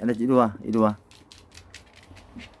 야, 이리 와, 이리 와.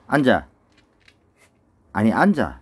앉아. 아니, 앉아.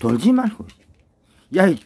돌지 말고. 야, 이,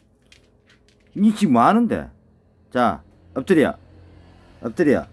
니 지금 뭐 하는데? 자, 엎드려. 엎드려.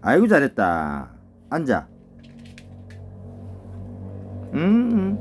아이고, 잘했다. 앉아. 음, 음.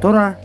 돌아.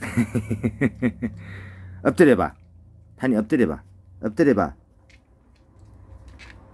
엎드려봐. 탄이 엎드려봐. 엎드려봐.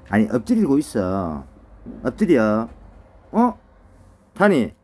아니, 엎드리고 있어. 엎드려. 어? 탄이.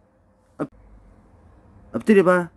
엎, 엎드려봐.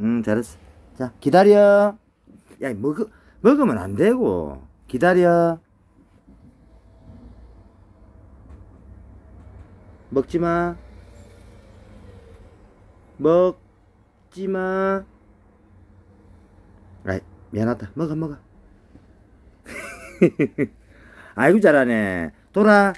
응, 잘했어. 자, 기다려. 야, 먹, 먹으면 안 되고. 기다려. 먹지 마. 먹지 마. 아이, 미안하다. 먹어, 먹어. 아이고, 잘하네. 돌아.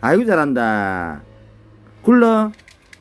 아이고, 잘한다. 굴러.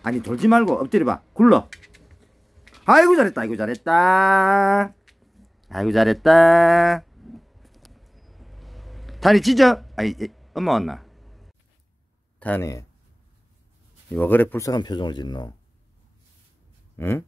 아니, 돌지 말고 엎드려봐. 굴러. 아이고, 잘했다. 아이고, 잘했다. 아이고, 잘했다. 다리 찢어. 아이, 예, 엄마 왔나? 다니, 왜 그래 불쌍한 표정을 짓노? 응?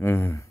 음.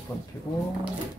번 펴고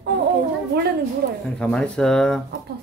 어, 어, 원래는 물어요. 형 가만히 있어. 아파.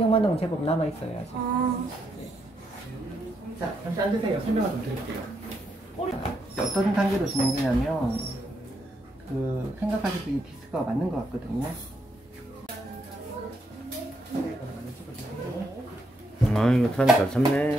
영만동 제법 남아 있어요 아직. 아, 자 잠시 앉으세요. 설명을 좀 드릴게요. 어떤 단계로 진행되냐면 그 생각하실 때이 디스크가 맞는 것 같거든요. 아이고, 탄이 잘 참네.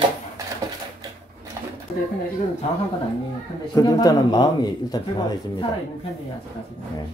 근데 그냥 이건 정확한 건 아니에요. 근데 그래도 일단은 마음이 일단 그리고 편안해집니다. 살아 있는 편이에요 아직까지는. 네.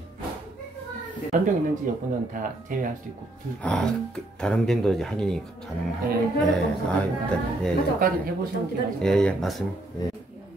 근데 전병 있는지 여부는 다 제외할 수 있고. 아, 그, 다른 병도 이제 확인이 가능하네. 네. 예, 아, 일단, 예, 예. 그까지 해보시는 게 맞아요. 예, 예, 맞습니다. 예.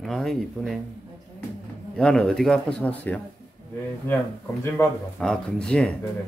아, 이쁘네. 야는 어디가 아파서 왔어요? 네, 그냥 검진 받으러. 왔어요. 아, 금진. 네네.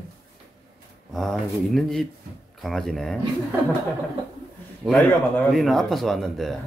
아, 이거 있는 집 강아지네. 나이가 많아가지고. 우리는 아파서 왔는데,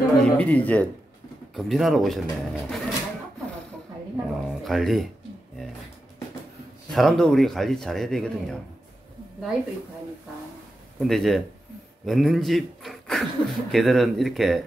이 미리 이제 검진하러 오셨네. 어, 관리. 예. 사람도 우리가 관리 잘해야 되거든요. 나이도 있고 하니까 근데 이제 없는 집 개들은 이렇게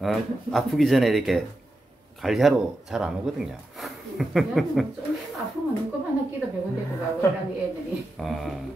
어, 아프기 전에 이렇게 관리하러 잘 안 오거든요. 그냥 뭐좀 아프면 눈곱 하나 끼도 병원 데리고 가고 이러는 애들이 어.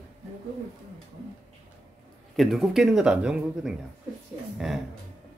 이게 눈곱 깨는 것도 안 좋은 거거든요. 그렇지 예.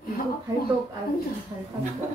이거 아주 잘 탔어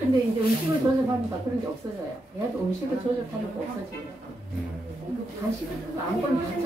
근데 이제 음식을 조절하니까 그런 게 없어져요 얘도 음식을 조절하니까 없어져요 음. 간식을 아무거나 같이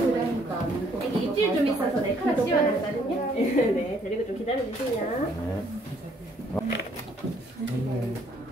여기 입질 좀 있어서 네 카라 씌워야 되거든요. 네, 데리고 좀 기다려주세요. 네.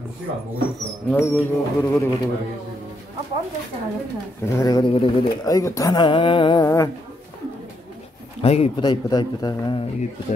음식 안 먹으니까. 아이고, 이거, 그래, 그래, 그래, 그래. 아빠 앉아있잖아, 옆에. 그래, 그래, 그래, 그래, 그래. 아이고, 타나. 아이고, 이쁘다, 이쁘다, 이쁘다. 이거 이쁘다.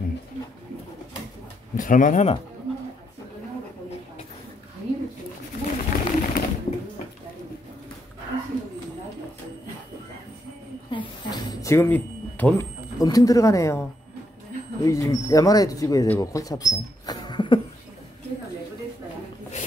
음. 살만하나? 지금 이 돈 엄청 들어가네요. 여기 지금 MRI도 찍어야 되고 골치 아프네.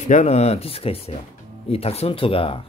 여는 디스크가 있어요. 이 닥스훈트가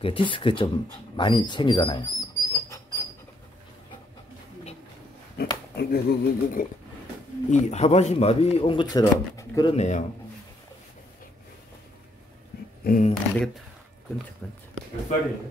그 디스크 좀 많이 생기잖아요. 그, 그, 그. 이 하반신 마비 온 것처럼 그렇네요. 음, 안 되겠다. 끊자, 끊자. 몇 살이에요?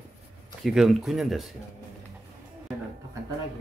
지금 9년 됐어요. 더 간단하게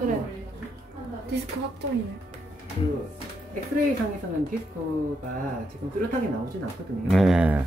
그래. 디스크 확정이네. 그 엑스레이 상에서는 디스크가 지금 뚜렷하게 나오진 않거든요. 네.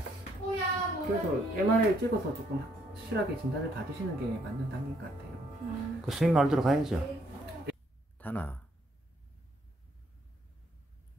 그래서 MRI 찍어서 조금 확실하게 진단을 받으시는 게 맞는 단계인 것 같아요. 그 스님 말대로 가야죠. 다나.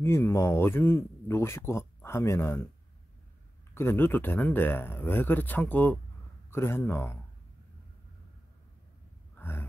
니뭐 오줌 누구 씻고 하면은 그래 넣어도 되는데 왜 그래 참고 그래 했노? 아이.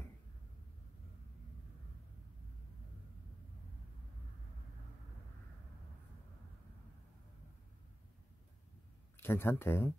괜찮대.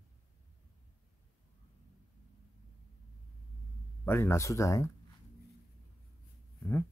빨리 놔수자. 응?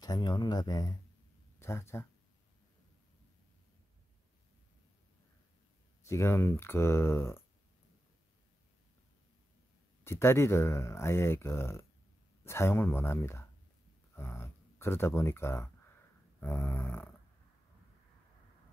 잠이 오는가 봐. 자, 자. 지금 그 뒷다리를 아예 그 사용을 못 합니다. 어, 그러다 보니까 어,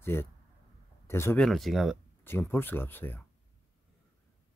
이제 대소변을 지금 지금 볼 수가 없어요.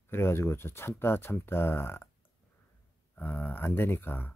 그래가지고 저 참다 참다 어, 안 되니까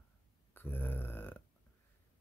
그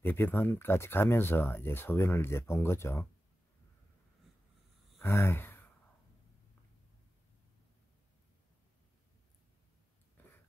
배변판까지 가면서 이제 소변을 이제 본 거죠. 아이.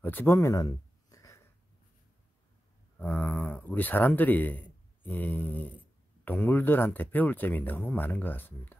어찌 보면은 어, 우리 사람들이 이 동물들한테 배울 점이 너무 많은 것 같습니다.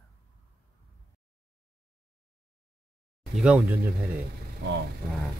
네가 운전 좀 해래. 어. 어.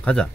가자.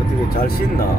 어떻게 잘 씻나?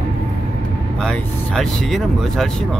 아이 잘 쉬기는 뭐 잘 쉬노.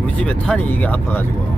우리 집에 탄이 이게 아파가지고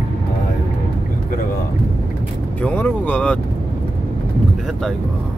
병원을 가가 그래 했다 이거.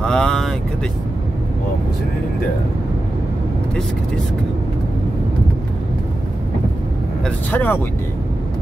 아 근데 와 무슨 일인데? 디스크 디스크. 그래서 촬영하고 있대.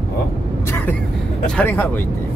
어? 촬영하고 있대.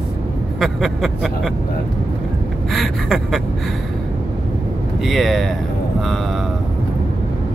이게 어,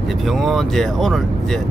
이제 병원 이제 오늘 이제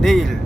내일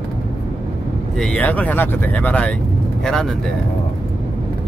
이제 예약을 해놨거든 MRI 해놨는데 어.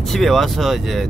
집에 와서 이제,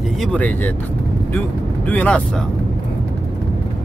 이제 이불에 이제 탁 누, 누워놨어.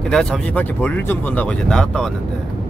내가 잠시 밖에 볼일 좀 본다고 이제 나갔다 왔는데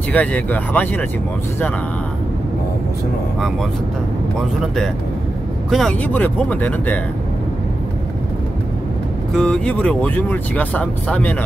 지가 이제 그 하반신을 지금 못 쓰잖아. 어 어? 아, 못 썼다. 못 쓰는데 그냥 이불에 보면 되는데 그 이불에 오줌을 지가 싸, 싸면은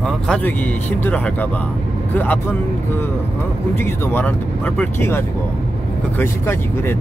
어, 가족이 힘들어 할까봐 그 아픈 그 어, 움직이지도 못하는데 뻘뻘 끼가지고 그 거실까지 그래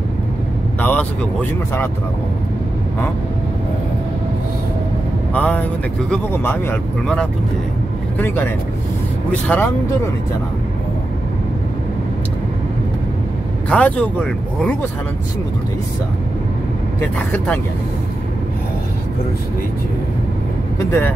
나와서 그 오줌을 싸놨더라고. 어? 아, 근데 그거 보고 마음이 얼- 얼마나 아픈지. 그러니까 네, 우리 사람들은 있잖아. 가족을 모르고 사는 친구들도 있어. 그게 다 그렇다는 게 아니고. 아, 그럴 수도 있지. 근데,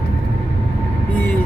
이,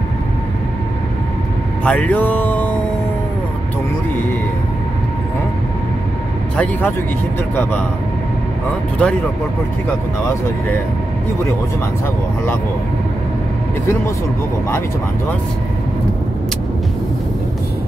반려동물이, 어? 자기 가족이 힘들까봐, 어? 두 다리로 뻘뻘 키갖고 나와서 이래, 이불에 오줌 안 사고 하려고, 그런 모습을 보고 마음이 좀 안 좋았어.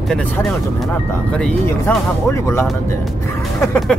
근데 촬영을 좀 해놨다. 그래, 이 영상을 한번 올려볼라 하는데.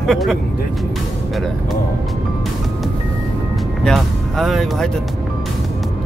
뭐 올리면 되지. 그래. 어. 야, 아이고, 하여튼,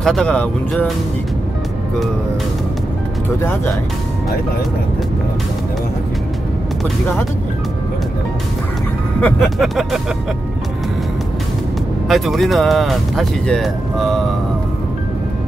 가다가 운전, 이- 그, 교대하자. 아니다 아니다 됐다. 내가 하지. 뭐, 네가 내가. 하여튼, 우리는 다시 이제, 어,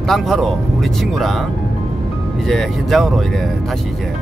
땅파로 우리 친구랑 이제 현장으로 이래 다시 이제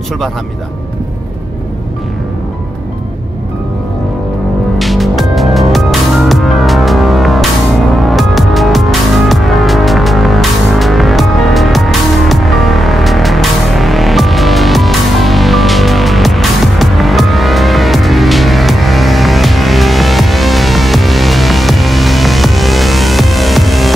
출발합니다.